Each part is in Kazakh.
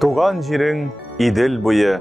Туган җирең Идел буе,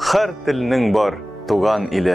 һәр телнең бар туган иле.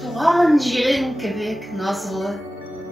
Туган җирең кебек назлы,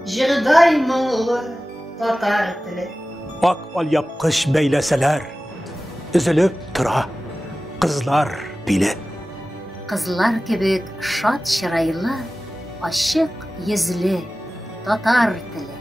җырдай моңлы татар теле. Ак алъяпкыч бәйләсәләр, өзелеп тора кызлар биле. Кызлар кебек шат чырайлы, ачык йөзле татар теле.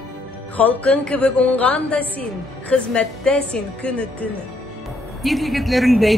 Халкың кебек уңган да син, хезмәттә син көне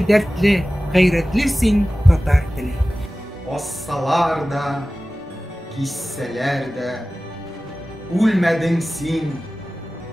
дәртле, гайрәтле син татар теле. Ассалар да, киссәләр дә, үлмәдең син,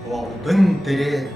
калдың тере.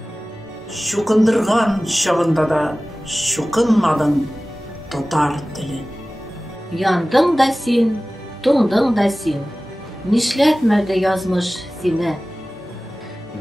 Шукындырган чагында да шукынмадың татар теле. Яндың да син, туңдың да син. Нишләтмәде язмыш сине.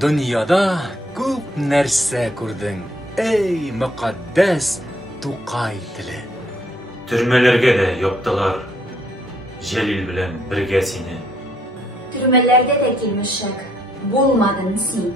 Дөньяда күп нәрсә күрдең, эй мөкаддәс Тукай теле. Төрмәләргә дә яптылар. Җәлил белән бергә сине. Төрмәләргә дә килмешәк, булмадың син,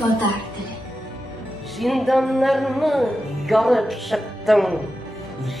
татар теле. Зинданнарны ярып чыктың,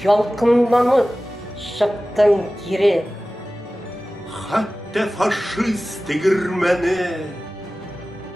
ялкынланып чыктың кире. Хәтта фашист тегермәне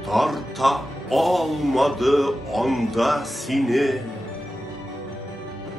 тарта almadı onda sini.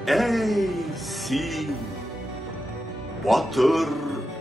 Ey sin, batır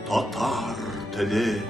Tatar dedi.